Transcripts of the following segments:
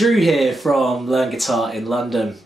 Drue here from Learn Guitar in London.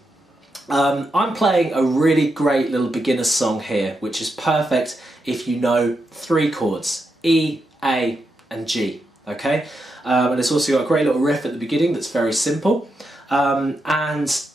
Um, I'm playing a really great little beginner song here, which is perfect if you know three chords, E, A and G, okay? Um, and it's also got a great little riff at the beginning that's very simple. Um, and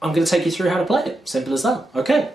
I'm going to take you through how to play it, simple as that, okay?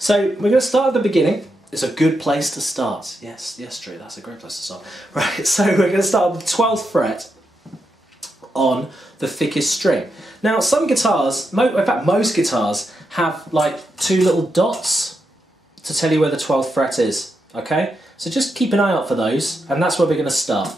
So we're going to start at the beginning. It's a good place to start. Yes, yes, Drue, that's a great place to start. Right, so we're going to start with the 12th fret on the thickest string. Now some guitars, in fact most guitars, have like two little dots to tell you where the 12th fret is, okay? So just keep an eye out for those, and that's where we're going to start.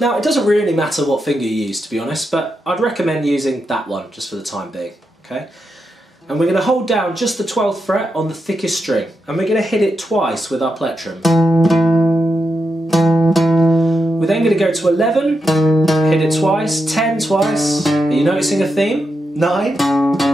Now, it doesn't really matter what finger you use, to be honest, but I'd recommend using that one, just for the time being, okay? And we're going to hold down just the 12th fret on the thickest string, and we're going to hit it twice with our plectrum. We're then going to go to 11, hit it twice, 10 twice. Are you noticing a theme? 9,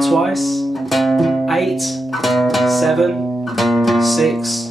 twice, 8, 7, six,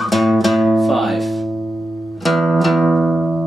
five.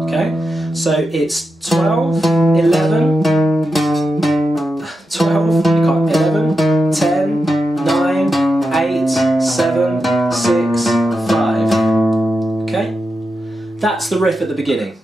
Okay, so it's 12, 11, 12, 11, 10, 9, 8, 7, 6, 5. Okay, that's the riff at the beginning.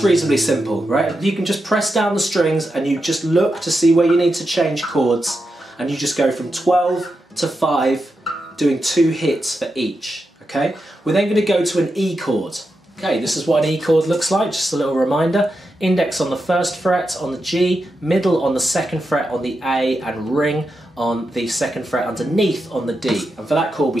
Reasonably simple, right? You can just press down the strings and you just look to see where you need to change chords and you just go from 12 to 5 doing two hits for each, okay? We're then going to go to an E chord. Okay, this is what an E chord looks like, just a little reminder. Index on the first fret on the G, middle on the second fret on the A, and ring on the second fret underneath on the D. And for that chord we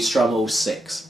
strum all six.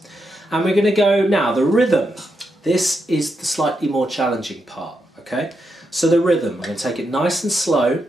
And we're going to go now, the rhythm. This is the slightly more challenging part, okay? So the rhythm, I'm going to take it nice and slow.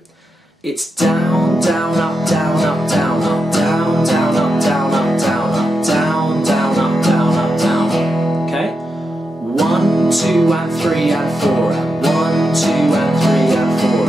It's down, down, up, down, up, down, up, down, down, up, down, up, down, up, down, down, up, down, up, down. Okay? One, two, and three, and four, and one, two, and three, and four.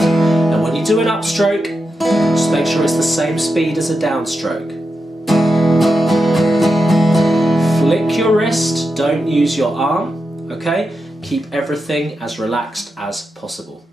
Now when you do an upstroke, just make sure it's the same speed as a downstroke. Flick your wrist, don't use your arm okay? Keep everything as relaxed as possible.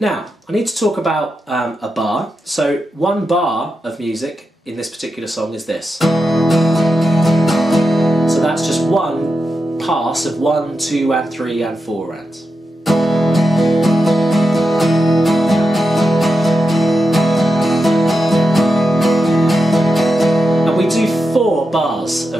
Now, I need to talk about um, a bar. So one bar of music in this particular song is this. So that's just one pass of one, two, and three, and four rounds.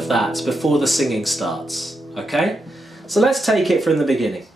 That before the singing starts, okay? So let's take it from the beginning.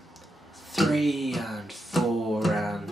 Three and four and...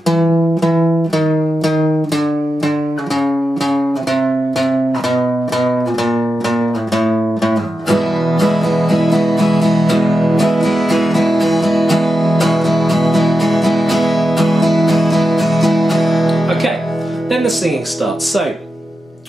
Okay, then the singing starts. So,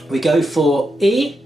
we go for E,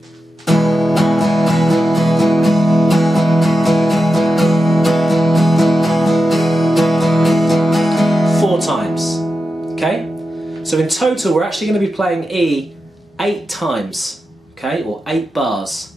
So in total, we're actually going to be playing E eight times, okay, or eight bars.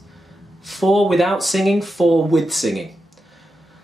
Four without singing, four with singing.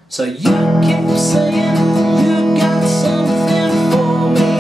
So you keep saying you got something for me.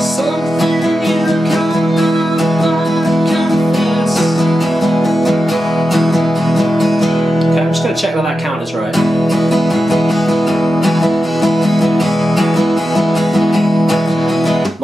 Something you confess. Okay, I'm just going to check that that count is right.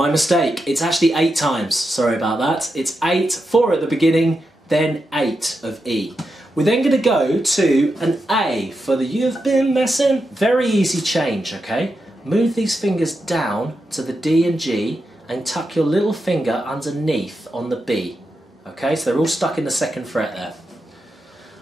My mistake. It's actually eight times. Sorry about that. It's eight, four at the beginning, then eight of E. We're then going to go to an A for the You've Been Messing. Very easy change, okay? Move these fingers down to the D and G and tuck your little finger underneath on the B. Okay, so they're all stuck in the second fret there.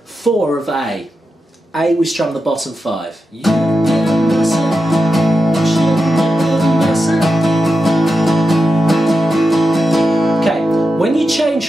Four of A. A, we strum the bottom five. You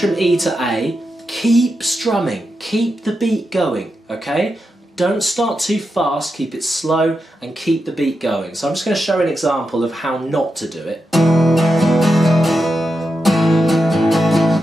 from E to A, keep strumming, keep the beat going, okay? Don't start too fast, keep it slow and keep the beat going. So I'm just going to show an example of how not to do it.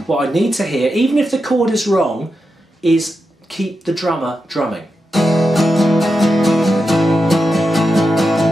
What I need to hear, even if the chord is wrong, is keep the drummer drumming.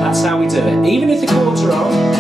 That's how we do it. Even if the chord's are wrong,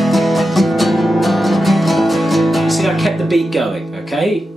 beat going, okay?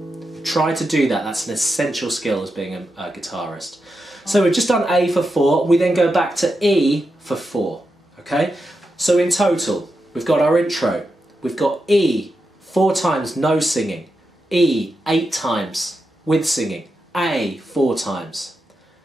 Try to do that. That's an essential skill as being a, a guitarist. So we've just done A for four. We then go back to E for four, okay? So in total, we've got our intro. We've got E four times, no singing. E eight times with singing. A four times.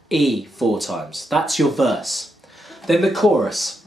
E four times. That's your verse. Then the chorus.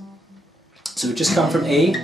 So we've just come from E.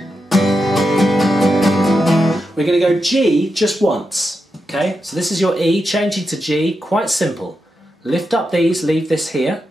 We're going to go G just once. Okay, so this is your E, changing to G, quite simple. Lift up these, leave this here.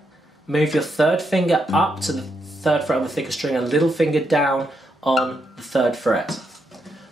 Move your third finger up to the third fret of the thicker string and little finger down on the third fret.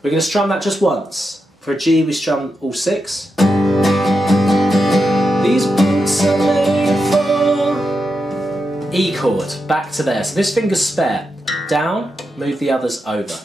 We're going to strum that just once. For a G, we strum all six. These boots are made for E chord, back to there. So this finger's spare. Down, move the others over.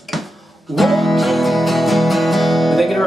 Walking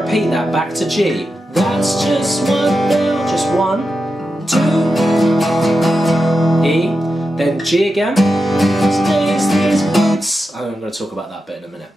repeat that back to G. That's just one note, just one, two, E, then G again. I'm going to talk about that bit in a minute.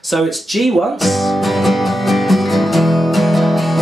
So it's G once,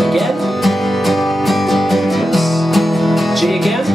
again, G again.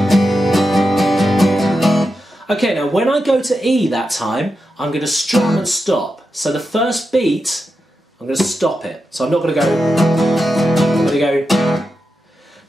Okay, now when I go to E that time, I'm going to strum and stop. So the first beat I'm going to stop it. So I'm not going to go. I'm going to go.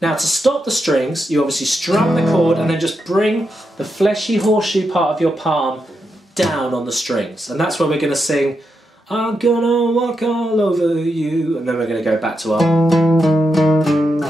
Now to stop the strings, you obviously strum the chord and then just bring the fleshy horseshoe part of your palm down on the strings. And that's where we're going to sing, I'm gonna walk all over you. And then we're going to go back to our...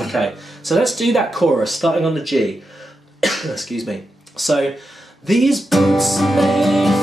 Okay, so let's do that chorus starting on the G. Excuse me. So, these boots made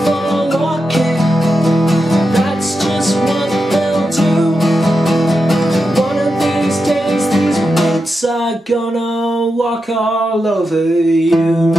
gonna walk all over you.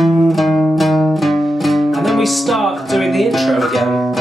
And then we start doing the intro again.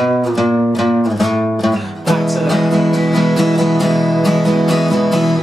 Back to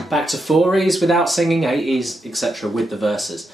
back to four E's without singing, eight E's, etc. with the verses.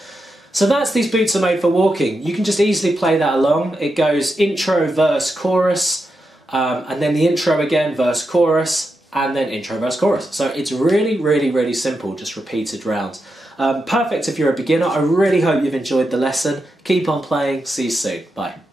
So that's these boots are made for walking. You can just easily play that along. It goes intro, verse, chorus, um, and then the intro again, verse, chorus, and then intro, verse, chorus. So it's really, really, really simple, just repeated rounds. Um, perfect if you're a beginner. I really hope you've enjoyed the lesson. Keep on playing. See you soon. Bye.